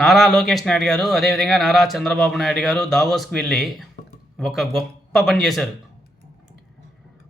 నారా లోకేష్ నాయుడు గారు అదేవిధంగా నారా చంద్రబాబు నాయుడు గారు దావోస్కి వెళ్ళి ఒక గొప్ప పని చేశారు.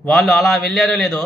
వాళ్ళు అలా వెళ్ళారో లేదో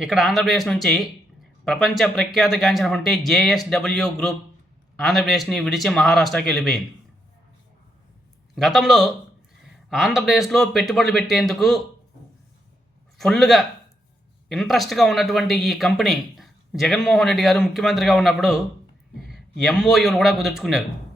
ఇక్కడ ఆంధ్రప్రదేశ్ నుంచి ప్రపంచ ప్రఖ్యాతిగాంచినటువంటి జేఎస్డబ్ల్యూ గ్రూప్ ఆంధ్రప్రదేశ్ని విడిచి మహారాష్ట్రకి వెళ్ళిపోయింది. గతంలో ఆంధ్రప్రదేశ్లో పెట్టుబడులు పెట్టేందుకు ఫుల్గా ఇంట్రెస్ట్గా ఉన్నటువంటి ఈ కంపెనీ జగన్మోహన్ రెడ్డి గారు ముఖ్యమంత్రిగా ఉన్నప్పుడు ఎంఓయూలు కూడా కుదుర్చుకున్నారు.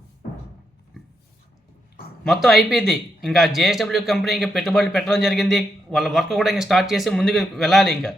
మొత్తం అయిపోయింది. ఇంకా జేఎస్డబ్ల్యూ కంపెనీ ఇంకా పెట్టుబడులు పెట్టడం జరిగింది. వాళ్ళ వర్క్ కూడా ఇంకా స్టార్ట్ చేసి ముందుకు వెళ్ళాలి ఇంకా.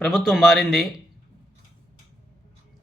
ప్రభుత్వం మారింది.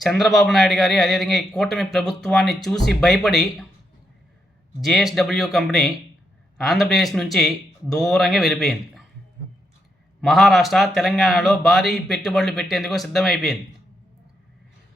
చంద్రబాబు నాయుడు గారి అదేవిధంగా ఈ కూటమి ప్రభుత్వాన్ని చూసి భయపడి జేఎస్డబ్ల్యూ కంపెనీ ఆంధ్రప్రదేశ్ నుంచి దూరంగా వెళ్ళిపోయింది. మహారాష్ట్ర తెలంగాణలో భారీ పెట్టుబడులు పెట్టేందుకు సిద్ధమైపోయింది.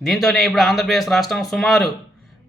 దీంతోనే ఇప్పుడు ఆంధ్రప్రదేశ్ రాష్ట్రం సుమారు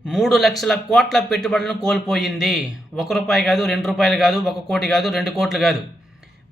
మూడు లక్షల కోట్ల పెట్టుబడులను కోల్పోయింది. ఒక రూపాయి కాదు రెండు రూపాయలు కాదు ఒక కోటి కాదు రెండు కోట్లు కాదు.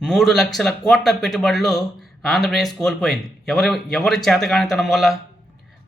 మూడు లక్షల కోట్ల పెట్టుబడులు ఆంధ్రప్రదేశ్ కోల్పోయింది. ఎవరి ఎవరి చేతకానితనం వల్ల?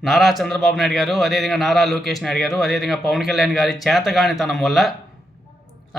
నారా చంద్రబాబు నాయుడు గారు అదేవిధంగా నారా లోకేష్ నాయుడు గారు అదేవిధంగా పవన్ కళ్యాణ్ గారి చేతగానితనం వల్ల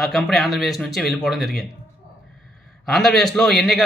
ఆ కంపెనీ ఆంధ్రప్రదేశ్ నుంచి వెళ్ళిపోవడం జరిగింది. ఆంధ్రప్రదేశ్లో ఎన్నిక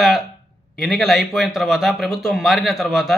ఎన్నికలు అయిపోయిన తర్వాత ప్రభుత్వం మారిన తర్వాత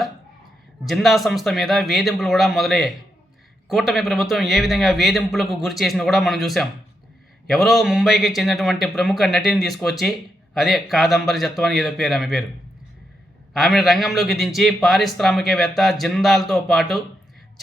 జిందా సంస్థ మీద వేధింపులు కూడా మొదలయ్యాయి. కూటమి ప్రభుత్వం ఏ విధంగా వేధింపులకు గురి చేసినా కూడా మనం చూసాం ఎవరో ముంబైకి చెందినటువంటి ప్రముఖ నటిని తీసుకొచ్చి అదే కాదంబరి జత్వ అని ఏదో పేరు ఆమె పేరు. ఆమెను రంగంలోకి దించి పారిశ్రామికవేత్త జిందాల్తో పాటు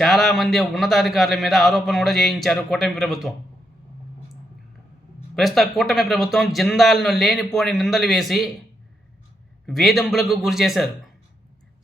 చాలామంది ఉన్నతాధికారుల మీద ఆరోపణ కూడా చేయించారు కూటమి ప్రభుత్వం. ప్రస్తుత కూటమి ప్రభుత్వం జిందాల్ను లేనిపోని నిందలు వేసి వేధింపులకు గురి చేశారు.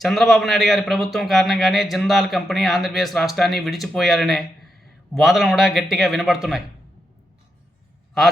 చంద్రబాబు నాయుడు గారి ప్రభుత్వం కారణంగానే జిందాల్ కంపెనీ ఆంధ్రప్రదేశ్ రాష్ట్రాన్ని విడిచిపోయారనే వాదనలు కూడా గట్టిగా వినబడుతున్నాయి. ఆ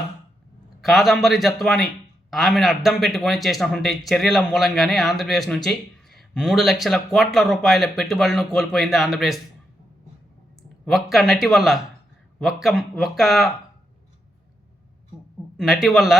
కాదంబరి జత్వాని ఆమెను అడ్డం పెట్టుకొని చేసినటువంటి చర్యల మూలంగానే ఆంధ్రప్రదేశ్ నుంచి మూడు లక్షల కోట్ల రూపాయల పెట్టుబడులను కోల్పోయింది ఆంధ్రప్రదేశ్. ఒక్క నటి వల్ల ఒక్క ఒక్క నటి వల్ల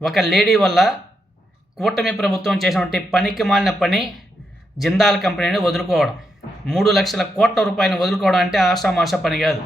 ఒక లేడీ వల్ల కూటమి ప్రభుత్వం చేసినటువంటి పనికి మాలిన పని జిందాల్ కంపెనీని వదులుకోవడం. మూడు లక్షల కోట్ల రూపాయలను వదులుకోవడం అంటే ఆషామాష పని కాదు.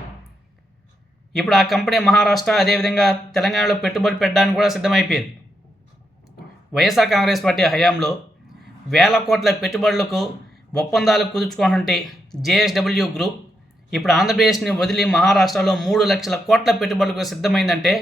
ఇప్పుడు ఆ కంపెనీ మహారాష్ట్ర అదేవిధంగా తెలంగాణలో పెట్టుబడి పెట్టడానికి కూడా సిద్ధమైపోయింది. వైఎస్ఆర్ కాంగ్రెస్ పార్టీ హయాంలో వేల కోట్ల పెట్టుబడులకు ఒప్పందాలు కుదుర్చుకున్నటువంటి జేఎస్డబ్ల్యూ గ్రూప్ ఇప్పుడు ఆంధ్రప్రదేశ్ని వదిలి మహారాష్ట్రలో మూడు లక్షల కోట్ల పెట్టుబడులకు సిద్ధమైందంటే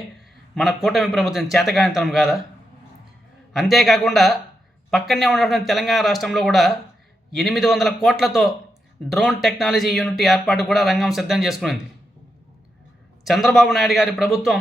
మన కూటమి ప్రభుత్వం చేతకానితనం కాదా? అంతేకాకుండా పక్కనే ఉన్నటువంటి తెలంగాణ రాష్ట్రంలో కూడా ఎనిమిది వందల కోట్లతో డ్రోన్ టెక్నాలజీ యూనిట్ ఏర్పాటు కూడా రంగం సిద్ధం చేసుకునింది. చంద్రబాబు నాయుడు గారి ప్రభుత్వం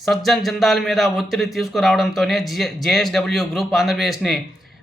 సజ్జన్ జిందాల్ మీద ఒత్తిడి తీసుకురావడంతోనే జే జేఎస్డబ్ల్యూ గ్రూప్ ఆంధ్రప్రదేశ్ని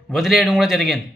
వదిలేయడం కూడా జరిగింది.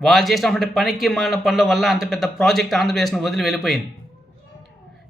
వాళ్ళు చేసినటువంటి పనికి మాలిన పనుల వల్ల అంత పెద్ద ప్రాజెక్ట్ ఆంధ్రప్రదేశ్ను వదిలి వెళ్ళిపోయింది.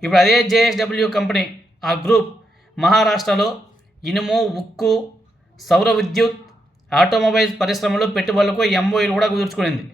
ఇప్పుడు అదే జేఎస్డబ్ల్యూ కంపెనీ ఆ గ్రూప్ మహారాష్ట్రలో ఇనుము ఉక్కు సౌర విద్యుత్ ఆటోమొబైల్స్ పరిశ్రమలో పెట్టుబడులకు ఎంఓఈలు కూడా కుదుర్చుకునింది.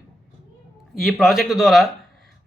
ఈ ప్రాజెక్టు ద్వారా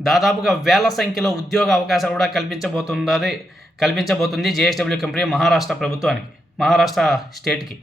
దాదాపుగా వేల సంఖ్యలో ఉద్యోగ అవకాశాలు కూడా కల్పించబోతున్నది కల్పించబోతుంది జేఎస్డబ్ల్యూ కంపెనీ మహారాష్ట్ర ప్రభుత్వానికి మహారాష్ట్ర స్టేట్కి.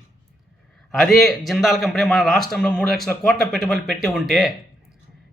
అదే జిందాల్ కంపెనీ మన రాష్ట్రంలో మూడు లక్షల కోట్ల పెట్టుబడులు పెట్టి ఉంటే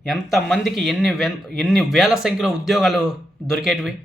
ఎంతమందికి ఎన్ని వెన్- ఎన్ని వేల సంఖ్యలో ఉద్యోగాలు దొరికేటివి?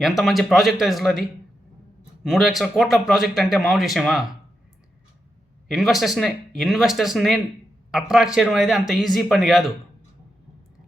ఎంత మంచి ప్రాజెక్ట్ అసలు అది మూడు లక్షల కోట్ల ప్రాజెక్ట్ అంటే మామూలు విషయమా? ఇన్వెస్టర్స్ని ఇన్వెస్టర్స్ని అట్రాక్ట్ చేయడం అనేది అంత ఈజీ పని కాదు.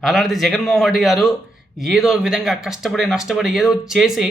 అలాంటిది జగన్మోహన్ రెడ్డి గారు ఏదో విధంగా కష్టపడి నష్టపడి ఏదో చేసి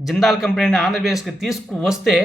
జిందాల్ కంపెనీని ఆంధ్రప్రదేశ్కి తీసుకువస్తే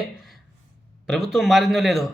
ప్రభుత్వం మారిందో లేదో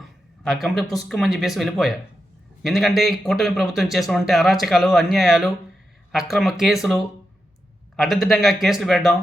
ఆ కంపెనీ పుష్కమని చెప్పేసి వెళ్ళిపోయా. ఎందుకంటే కూటమి ప్రభుత్వం చేసినటువంటి అరాచకాలు అన్యాయాలు అక్రమ కేసులు అడ్డదిడ్డంగా కేసులు పెట్టడం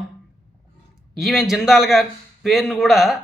ఈవెన్ జిందాల్గా పేరును కూడా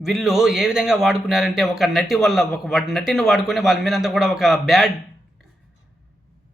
వీళ్ళు ఏ విధంగా వాడుకున్నారంటే ఒక నటి వల్ల ఒక నటిని వాడుకొని వాళ్ళ మీద అంతా కూడా ఒక బ్యాడ్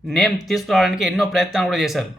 నేమ్ తీసుకురావడానికి ఎన్నో ప్రయత్నాలు కూడా చేశారు.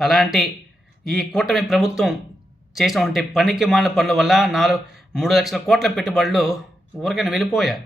అలాంటి ఈ కూటమి ప్రభుత్వం చేసినటువంటి పనికి మాల పనుల వల్ల నాలుగు మూడు లక్షల కోట్ల పెట్టుబడులు ఊరికైనా వెళ్ళిపోయా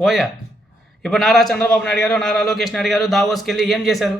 పోయా. ఇప్పుడు నారా చంద్రబాబు నాయుడు గారు నారా లోకేష్ నాయుడు గారు దావోస్కి వెళ్ళి ఏం చేశారు?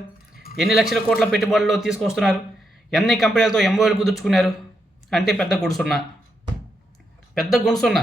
ఎన్ని లక్షల కోట్ల పెట్టుబడులు తీసుకొస్తున్నారు? ఎన్ని కంపెనీలతో ఎంఓలు కుదుర్చుకున్నారు? అంటే పెద్ద గుడుసున్నా. పెద్ద గుణసున్నా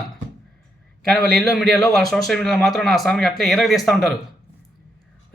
కానీ వాళ్ళు ఎల్లో మీడియాలో వాళ్ళ సోషల్ మీడియాలో మాత్రం నా సామాన్కి అట్లే ఎరగదీస్తూ ఉంటారు.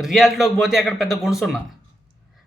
రియాలిటీలోకి పోతే అక్కడ పెద్ద గుణసున్నా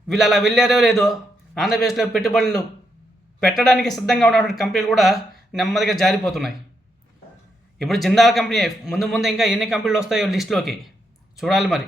వీళ్ళు అలా వెళ్ళారో లేదో ఆంధ్రప్రదేశ్లో పెట్టుబడులు పెట్టడానికి సిద్ధంగా ఉన్నటువంటి కంపెనీలు కూడా నెమ్మదిగా జారిపోతున్నాయి. ఇప్పుడు జిందాల్ కంపెనీ ముందు ముందు ఇంకా ఎన్ని కంపెనీలు వస్తాయో లిస్టులోకి చూడాలి మరి.